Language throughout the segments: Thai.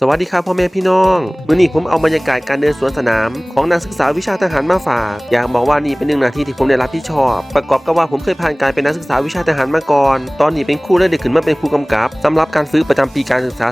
สวัสดีครับพ่อแม่พี่น้องมื้อนี้ผมเอาบรรยากาศการเดินสวนสนาม ของนักศึกษาวิชาทหารมาฝาก อยากบอกว่านี่เป็นหนึ่งนาทีที่ผมได้รับผิดชอบ ประกอบกับว่าผมเคยผ่านการเป็นนักศึกษาวิชาทหารมาก่อน ตอนนี้เป็นครูและได้ขึ้นมาเป็นครูกำกับสำหรับการฝึกประจำปีการศึกษา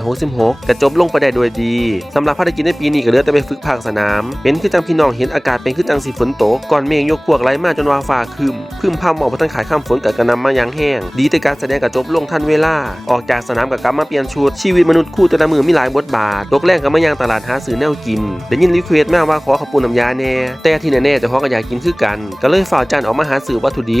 2566กระจบลงไปได้โดยดีสำหรับภารกิจในปีนี้ก็เหลือแต่ไปฝึกภาคสนาม เป็นคือจังพี่น้องเห็นอากาศเป็นคือจังสีฝนตกก่อนเมฆยกพวกไหลมาจนวาฟ้าคึมพึ่มพำออกมาตั้งขายข้ามฝนกับกระนำมายางแห้ง ดีแต่การแสดงกระจบลงทันเวลา ออกจากสนามกับกลับมาเปลี่ยนชุดชีวิตมนุษย์คู่แต่ละมือมีหลายบทบาทตกแรกก็มายังตลาดหาซื้อแนวกินได้ยินรีเควสต์มาว่าขอขาวปูน้ำยาแน่ แต่ที่แน่ๆจะพาะก็อยากกินคือกัน ก็เลยฝ่าจานออกมาหาซื้อวัตถุดิ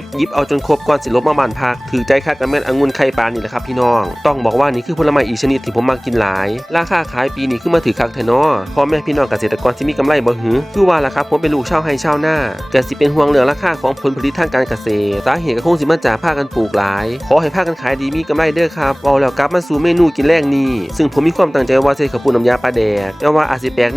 บยิบเอาจนครบก่อนสิลบมาบานพัก ถือใจคักกับแม่นองุ่นไข่ปลานี่แหละครับพี่น้อง ต้องบอกว่านี่คือผลไม้อีกชนิดที่ผมมักกินหลาย ราคาขายปีนี้ขึ้นมาถือคักแทนาะพ่อแม่พี่น้องเกษตรกรสิมีกำไรบ่หือคือว่าล่ะครับผมเป็นลูกชาวไร่ชาวนาแต่สิเป็นห่วงเรื่องราคาของผลผลิตทางการเกษตรสาเหตุก็คงสิมาจากภาคกันปลูกหลาย ขอให้ภาคกันขายดีมีกำไรเด้อครับเอาแล้วกลับมาสู่เมนูกินแรกนี้ซึ่งผมมีความตั้งใจว่าใส่ข้าปุ้นน้ำยาปลาแดกแต่ว่าอาจสิแปลกเ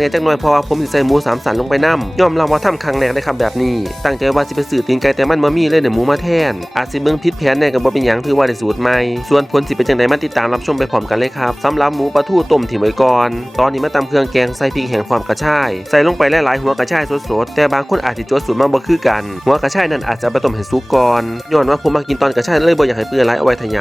นี่ยจักหน่อยเพราะว่าผมสิใส่หมูสามสันลงไปนํยอมรับว่าทำครั้งแรกได้ครับแบบนี้ ตั้งใจว่าสิไปซื้อตีนไก่แต่มันบ่มีเลยเดี๋ยหมูมาแทน อาจสิเบิ่งผิดแผนแน่ก็บ่เป็นหยังถือว่าได้สูตรใหม่ ส่วนผลสิเป็นจังไดมาติดตามรับชมไปพร้อมกันเลยครับสำหรับหมูปลาทูต้มถิ่มไว้ก่อน ตอนนี้มาตำเครื่องแกงใส่พริกแห้งความกระชายใส่ลงไปหลายๆหัวกระชายสดๆแต่บางคนอาจสิจดสูตรมาบ่คือกัน หัวกระชายนั่นอาจจะเอาไปต้มให้สุกก่อนย้อนว่าผมมากินตอนกระชายเลยบ่อยากให้เปื่อยหลเอาไว้ทะย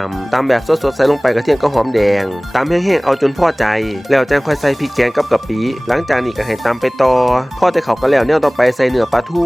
ำตามแบบสดๆใส่ลงไปกระเทียมก็หอมแดงตามแห้งๆเอาจนพอใจ แล้วจังค่อยใส่พริกแกงกับกะปิหลังจากนี้ก็ให้ตามไปต่อพอแต่เขาก็แล้วแนวต่อไปใส่เนื้อปลาทู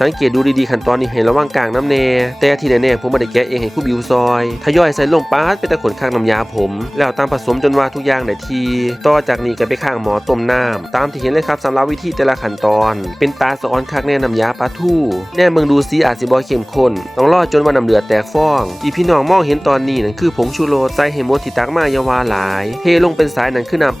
สังเกตดูดีๆขั้นตอนนี้ให้ระวังกลางน้ำแน่แต่ที่แน่ๆผมบ่ได้แกะเองให้คู่บิวซอยทยอยใส่ลงปาดไปแต่ขนข้างน้ำยาผม แล้วตามผสมจนว่าทุกอย่างได้ทีต่อจากนี้ก็ไปข้างหมอต้มน้ำตามที่เห็นเลยครับสำหรับวิธีแต่ละขั้นตอน เป็นตาสะออนคักแน่น้ำยาปลาทูแน่เมืองดูสีอาจสิบ่เข้มข้นต้องรอจนว่าน้ำเดือดแตกฟองที่พี่น้องมองเห็นตอนนี้นั่นคือผงชูโรสใส่ให้หมดที่ตักมาเยาวาหลายเทลงเป็นสายนั่นคือน้ำ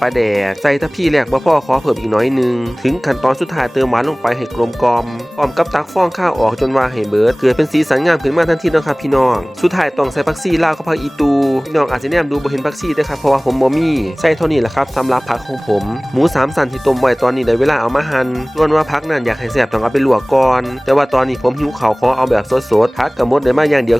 ปลาแดก ใส่ถ้าพี่แรกบ่พ่อขอเพิ่มอีกน้อยหนึง ถึงขั้นตอนสุดท้ายเติมหวานลงไปให้กลมกลอมพร้อมกับตักฟองข้าวออกจนว่าให้เบิด เกิดเป็นสีสันงามขึ้นมาทันทีนะครับพี่น้อง สุดท้ายต้องใส่ผักชีลาวกับผักอีตู พี่น้องอาจจะแนมดูบ่เห็นผักชีเด้ครับเพราะว่าผมบ่มีใส่เท่านี้แหละครับสำหรับผักของผม หมูสามสันที่ต้มไว้ตอนนี้ได้เวลาเอามาหั่นส่วนว่าผักนั้นอยากให้แซ่บต้องเอาไปลวกก่อน แต่ว่าตอนนี้ผมหิวข้าวขอเอาแบบสดๆผักกับมดได้มาอย่างเดียว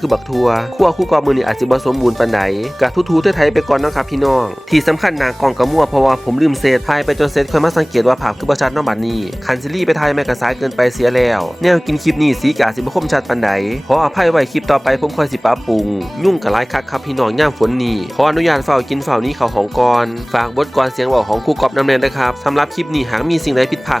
คือบักทัวคั่วคู่กอมือนี่อาจสิบ่สมบูรณ์ปานใดกะทูไทยไปก่อนนะครับพี่น้อง ที่สำคัญน้ากล่องกระมั่วเพราะว่าผมลืมเศษทายไปจนเสร็จค่อยมาสังเกตว่าภาพคือบ่ชัดนาะบัดนี้ คันซิลี่ไปทายแม่กระสายเกินไปเสียแล้ว แนวกินคลิปนี้สีกาสิบคมชัดปานใดขออภัยไว้คลิปต่อไปผมค่อยสิปรับปรุง ยุ่งกับหลคักครับพี่น้องย่ามฝนนี้ขออนุญาตเฝ้ากินเฝ้านี้เขาของก่อนฝากบทกรเสียงเว้าของครูกอบน้ำแน่นะครับสำหรับคลิปนี้หากมีสิ่งใดผิดพลาด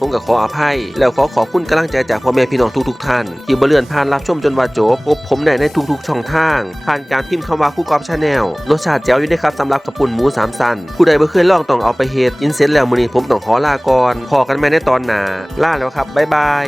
ผมก็ขออภัย แล้วขอขอบคุณกำลังใจจากพ่อแม่พี่น้องทุกๆท่านที่บ่เลื่อนผ่านรับชมจนว่าจบพบผมได้ในทุกๆ ช่องทางผ่านการพิมพ์คำว่าครูกอบชาแนลรสชาติแจ๋วอยู่ได้อครับสำหรับกระปุ่นหมูสามสันผู้ใดบ่เคยลองต้องเอาไปเฮ็ดกินเสร็จแล้วมื้อนี้ผมต้องขอลาก่อนพอกันใหม่ในตอนหน้าลาแล้วครับบ๊ายบาย